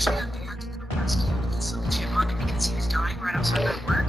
actually had, they had to go rescue this little chipmunk because he was dying right outside my work.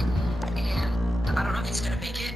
And I don't know if he's gonna make it.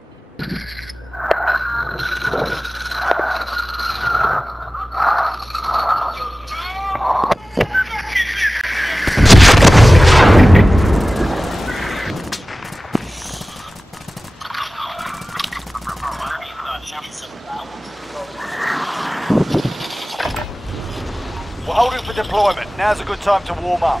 Deployment. Now's a good time to warm up.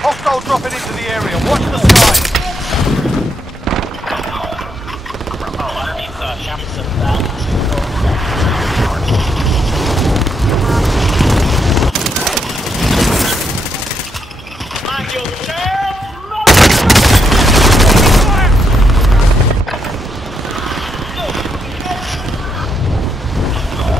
Hostile dropping into the area. Watch the skies.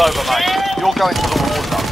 ドラ妖怪に子供を持った。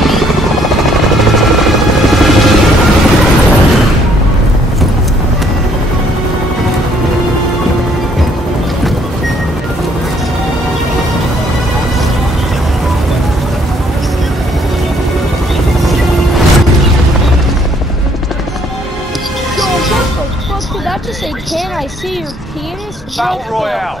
What the fuck did that just say? Can I see your penis? Battle Royale.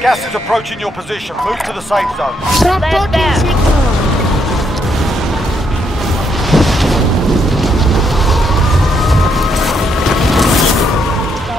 Gas is approaching your position. Move to the safe zone. Stop fucking signal.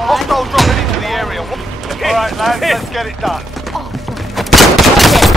Hostile dropping into the area. All right, lads, let's get it done. Oh,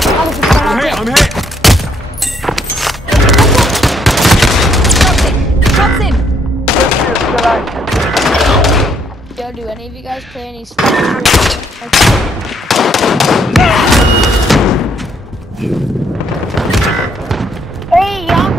I was I'm hit, I'm hit. Any of you guys play any Hey, y'all!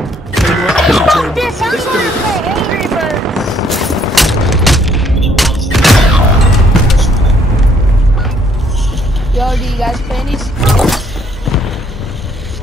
Fuck this! I'm gonna play Angry Birds! Yo, do you guys play any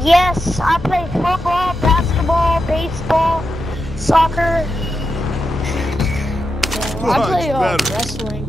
Yes, I play football, basketball, baseball, soccer. I play uh, wrestling.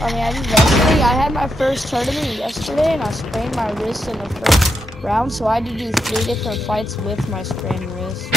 I mean, I do wrestling. I had my first tournament yesterday, and I sprained my wrist in the first round, so I had to do three different fights with my sprained wrist.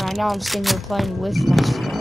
Right now, I'm sitting here playing with my sprained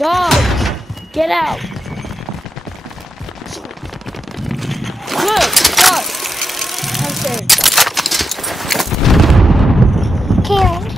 Dogs, get out. Good, dog. I'm. Can't.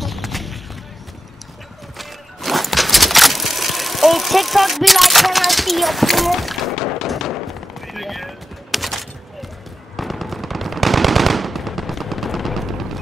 Hey, TikTok be like, can I see your penis?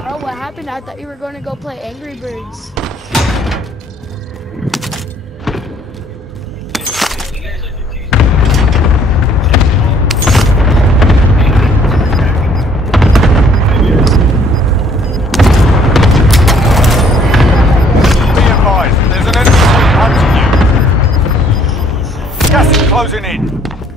Oh, what happened? I thought you were going to go play Angry Birds.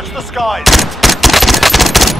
Watch the skies.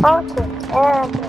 Fucking horrible.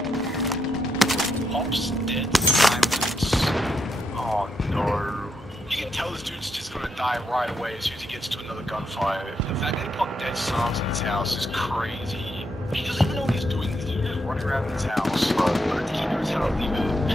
Pop's dead silence. Oh no. You can tell this dude's just gonna die right away as soon as he gets to another gunfire. The fact that he put dead silence in his house is crazy. He doesn't even know what he's doing. This. He's just running around in his house. But keep his house leaving.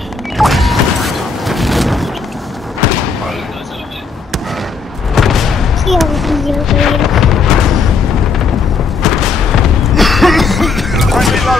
See how we can get away. Friendly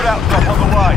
loadout drop on the way.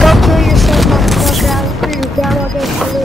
Go kill yourself, motherfucker. I will down against the.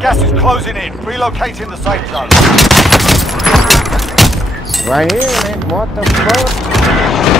Gas is closing in. Relocating the safe zone. Right here, man. What the fuck?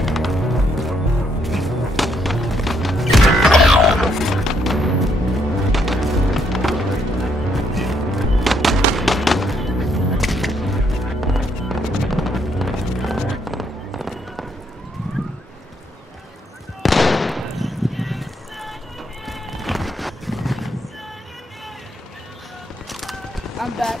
I'm back.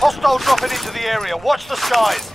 Hostile dropping into the area. Watch the skies.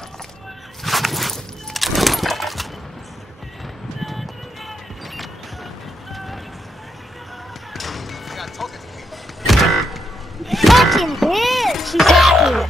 Fucking bitch. She's hacking.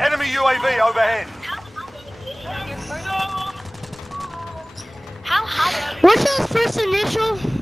Enemy UAV overhead. How How What's his first initial?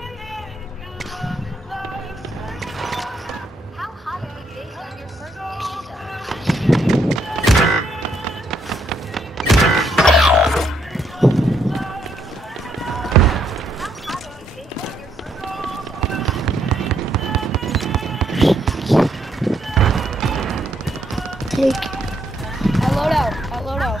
Take. I load out. I load out.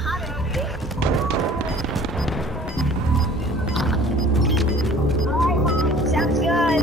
Sounds good.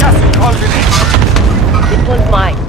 Gas is closing. This one's mine.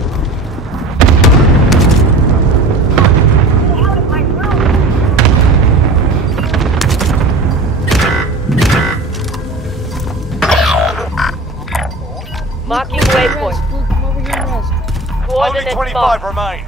Marking Rest, waypoint. Blue, come over here and rest. Only Coordinates 25 marked. remain.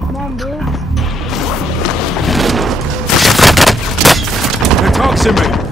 Come on, Blue. They're toxing me.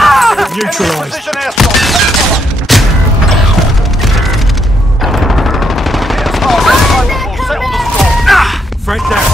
Ah! I'm score. Front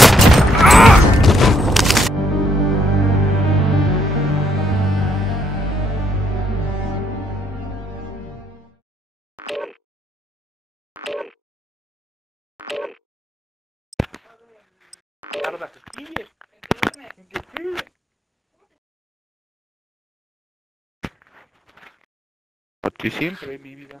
A ti siempre, mi vida.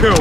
kill.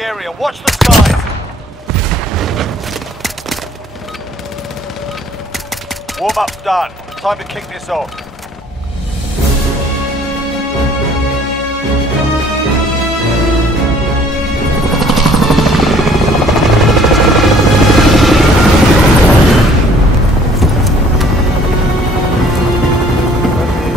Area. Watch the skies. Warm-up's done. Time to kick this off.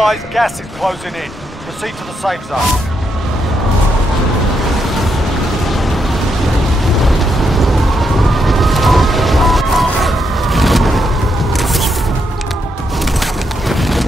Advised, gas is closing in. Proceed to the safe zone.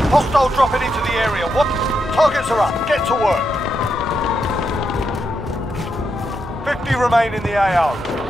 Hostile dropping into the area. What? Targets are up. Get to work. 50 remain in the AO.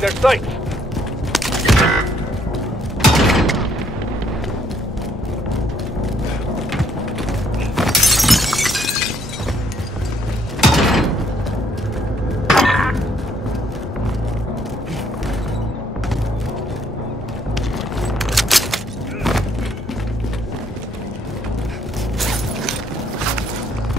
Their sight.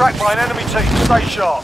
Tracked by an enemy team. Stay sharp.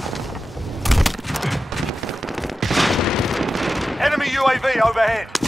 Enemy UAV overhead.